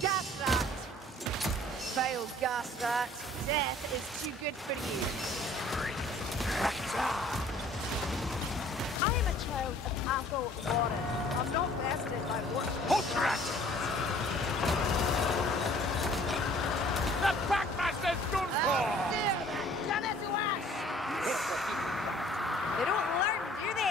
Gas rat! Failed gas. Death is too good for you. I am a child of Athel Loren. I'm not vested by worship. Hotrat!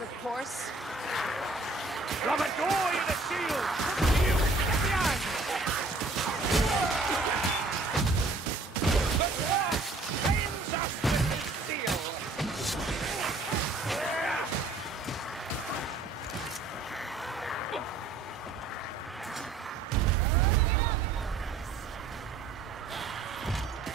Of course. From a door in the shield!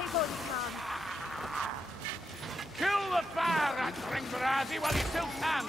Ammunition! You can. Kill the fire rat, Ringbrazi, while you still can!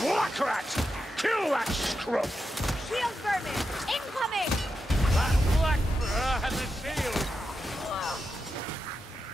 Black rat! Kill that scrub! Shield vermin! Incoming! That black fur has a shield!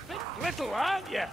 Bit little, aren't you?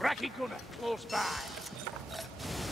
Racky gunner, close by.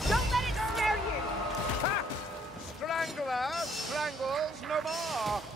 Don't let it snare you! Ha! Strangler strangles no more.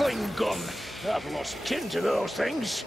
I've lost kin to those things.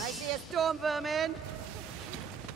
I see a storm vermin!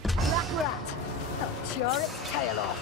Black rat! I'll tear its tail off!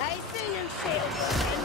I see you, shield vermin!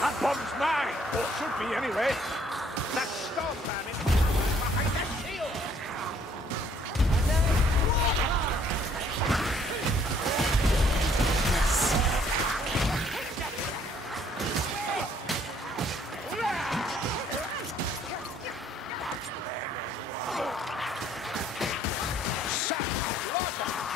That bomb's mine! Or should be, anyway.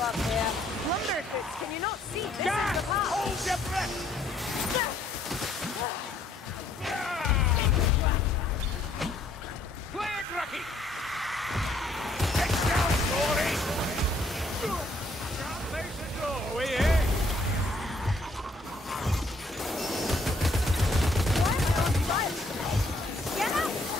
Healing drop here. Lumberfoots, can you not see? This is the path! Hold your breath!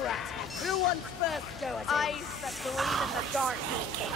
Black who wants first go at it? Eyes that gleam in the dark.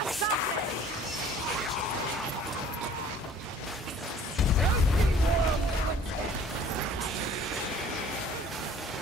Assassin!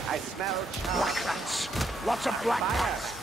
I smell Black rats! Lots of black rats!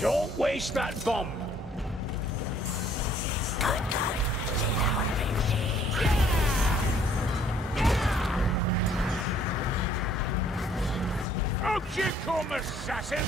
Place that bomb. Out you come, assassin!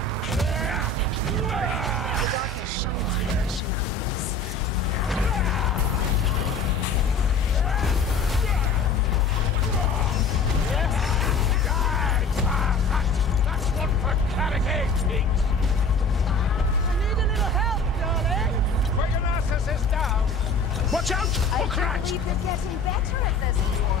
Watch out! I Hook can't believe they're getting better at this war.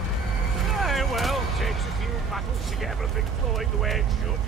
Aye, well, takes a few battles to get everything flowing the way it should.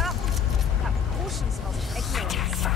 Ah, that potion smells of ignorance.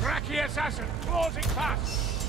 Cracky assassin, closing fast!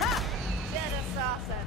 Ha! Dead assassin.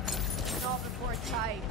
Not before time.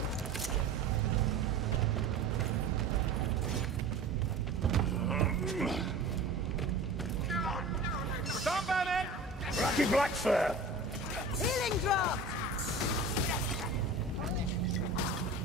Stop at Cracky black fur! Healing draft.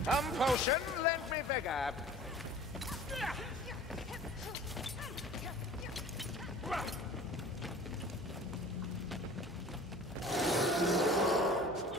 Come potion, lend me vigor.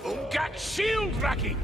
Ungat shield, Racky!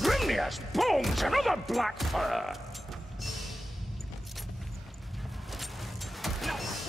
Grimnir's, bones, another black fur!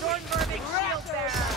Stormverming shield bearer.